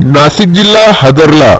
नाशिक जिल्हा हादरला.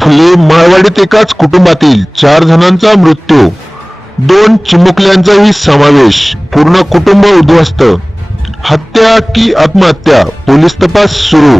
फुले माळवाडीत एकाच कुटुंबातील चार जणांचा मृत्यू. दोन चिमुकल्यांचाही समावेश. पूर्ण कुटुंब उद्ध्वस्त. हत्या की आत्महत्या? पोलीस तपास सुरू.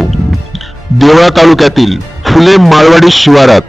देवळा तालुक्यातील फुले माळवाडी शिवारात.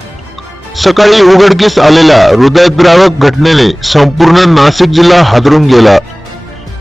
सकाळी उघडकीस आलेल्या हृदयद्रावक घटनेने संपूर्ण नाशिक जिल्हा हादरून गेला.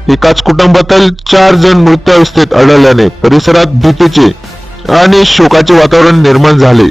एकाच कुटुंबातील चार जण मृत्यावस्थेत आढळल्याने परिसरात भीतीचे आणि शोकाचे वातावरण निर्माण झाले.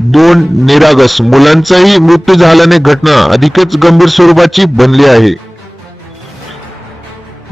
दोन निरागस मुलांचाही मृत्यू झाल्याने घटना अधिकच गंभीर स्वरूपाची बनली आहे.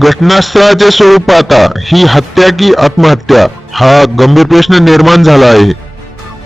घटनास्थळाचे स्वरूप पाहता ही हत्या की आत्महत्या हा गंभीर प्रश्न निर्माण झाला आहे.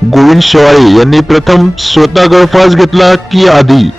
गोविंद शेवाळे यांनी प्रथम स्वतः गळफास घेतला की आधी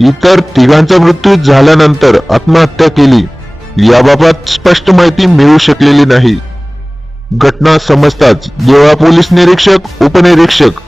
इतर तिघांचा मृत्यू झाल्यानंतर आत्महत्या केली. याबाबत स्पष्ट माहिती मिळू शकलेली नाही. घटना समजताच देवळा पोलीस निरीक्षक उपनिरीक्षक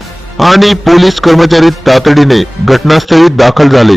आणि पोलीस कर्मचारी तातडीने घटनास्थळी दाखल झाले.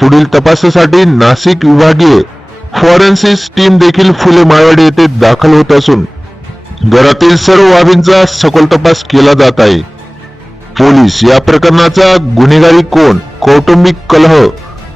पुढील तपासासाठी नाशिक विभागीय फॉरेन्सिक टीम देखील फुले माळवाडी येथे दाखल होत असून घरातील सर्व बाबींचा सखोल तपास केला जात आहे. पोलीस या प्रकरणाचा गुन्हेगारी कोण कौटुंबिक कलह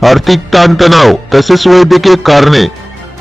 आर्थिक ताणतणाव तसेच वैद्यकीय कारणे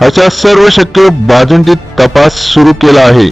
अशा सर्व शक्य बाजूंची तपास सुरू केला आहे.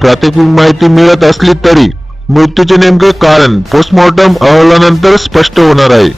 प्राथमिक माहिती मिळत असली तरी मृत्यूचे नेमके कारण पोस्टमॉर्टम अहवालानंतर स्पष्ट होणार आहे.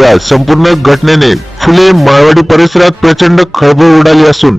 या संपूर्ण घटनेने फुले माळवाडी परिसरात प्रचंड खळबळ उडाली असून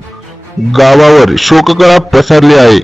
गावावर शोककळा पसरली आहे.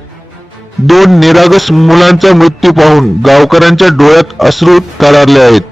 दोन निरागस मुलांचा मृत्यू पाहून गावकऱ्यांच्या डोळ्यात अश्रू तरारले आहेत.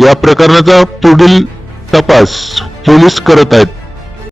या प्रकरणाचा पुढील तपास पोलीस करत आहेत.